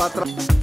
pra trás.